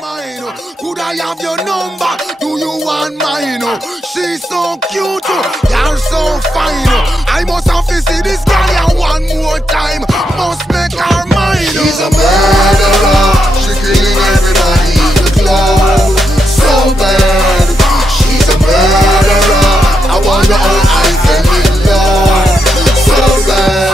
mine? Could I have your number? Do you want mine? She's so cute, you're so fine.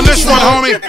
On this one, homie.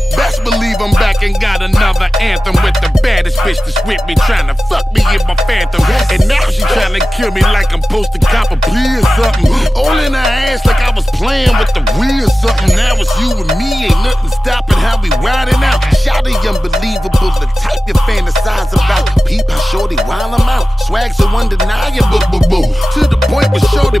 Best believe I'm back and got another anthem with the baddest bitch that's with me, trying to fuck me in my phantom. And now she trying to kill me like I'm supposed to cop a plea or something. All in her ass like I was playing with the wheel or something. Now it's you and me, ain't nothing stopping how we riding out. Shouty unbelievable, the type you fantasize about. Peep how shorty while I'm out. Swag so undeniable, boo boo. To the point where shorty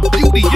beauty.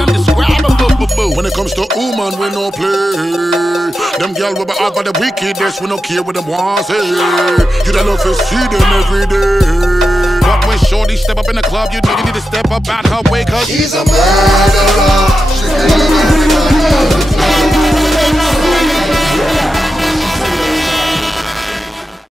When it comes to woman, we no play. Them girl we be offer the wickedest, we no care what them want say. You don't love to see them every day. But when shorty step up in the club, you know you need to step up out her way, cause She's a murderer.